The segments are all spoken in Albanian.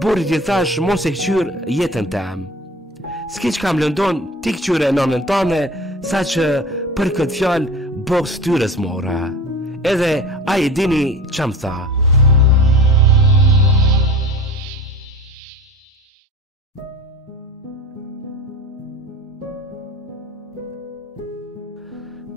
Burrit i thashë mos e këqyr jetën teme S'ki çka m' lëndon ti këqyre nanën tane Saqë për këtë fjalë boks ftyrës mora Edhe a e dini çka më tha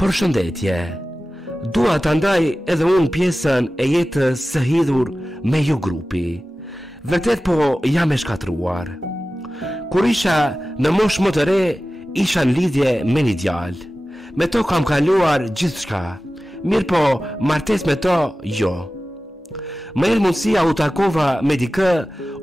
Përshëndetje. Dua ta ndaj edhe unë pjesën e jetës së hidhur me ju grupi. Vërtet po jam e shkatërruar. Kur isha në moshë më të re, isha në lidhje me një djalë. Me to kam kaluar gjithçka. Mirëpo, martesë me to, jo. Më erdh mundësia u takova me dikë,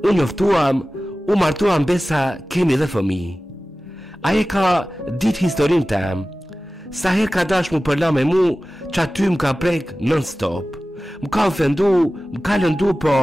u njoftuam, u martuam besa kemi dhe fëmijë. Ai e ka ditë historinë tem. Sa herë ka dash m'u përla me mu, qaty më ka prek non stop. Më ka ofendu, më ka lëndu, po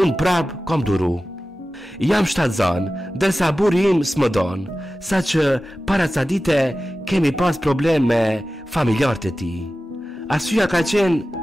unë prapë kam duru. Jam shtatzanë, ndërsa burri im s'më don, saqë para ca dite kemi pas problem me familjarët e tij. Arsyeja ka qenë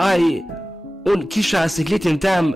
ai unë kisha sikletin tem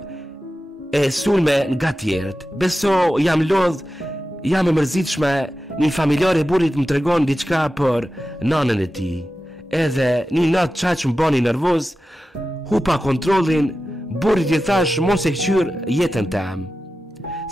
e sulme nga tjerët. Beso jam lodh, jam e mërzitshme, një familjar i burrit më tregon diçka për nanën e tij. Edhe një natë qaq më bani nervoz, Hupa kontrollin, burrit i thashë mos e këqyr jetën teme.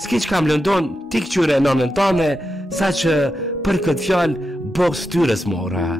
S'ki çka m' lëndon, ti këqyre nanën tane, saqë për këtë fjalë, boks ftyrës mora.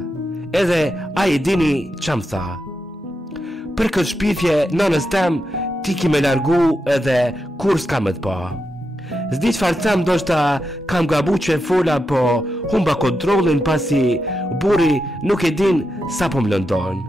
Edhe a e dini çka më tha. Për këtë shpifje, nanës tem, ti ki me largu edhe kurrë s'kam me të pa. S'di çfarë të them, ndoshta kam gabu që e fola, po humba kontrollin pasi burri nuk e din sa po më lëndon.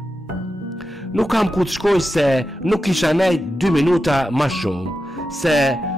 Nuk kam ku të shkoj se nuk kisha nejt 2 minuta ma shumë, se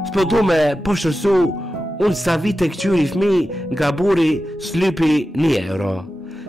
s'po du me poshtërsu unë sa vite këqyri fmi nga burri s'lypi një euro.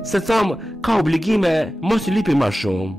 Se thom ka obligime mos i lypi ma shumë,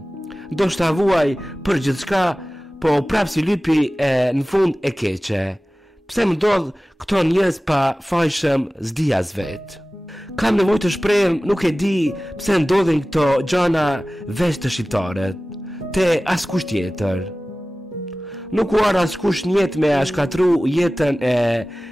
ndoshta vuaj për gjithçka, po prapë s'i lypi e në fund e keqe. Pse më ndodh këto njerëz pafajshëm s'di as vetë Kam nevojë të shprehem nuk e di pse ndodhin këto gjana veç te shqiptarët te askush tjetër Nuk u ardhë askush n'jetë me ia shkatërru jetën e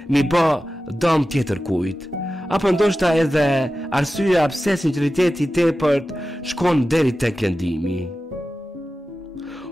m'i bo dom tjetërkujt Apo ndoshta edhe arsyeja pse sinqeriteti i tepërt shkon deri tek lëndimi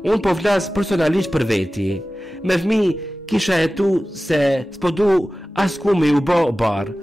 Unë po flas personalisht për veti. Me fëmij kisha e tut se s'po du askujt me ju bo barrë.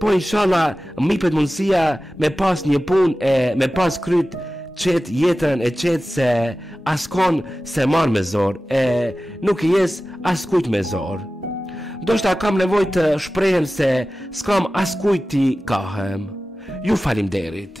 Po ishalla m'jepet mundësia me pas një punë e me pas kryet qetë jetën e qetë se askon s'e marr me zor e nuk i jes askujt me zor. Ndoshta kam nevojë të shprehem se s'kam askujt t'i kahem. Ju faleminderit.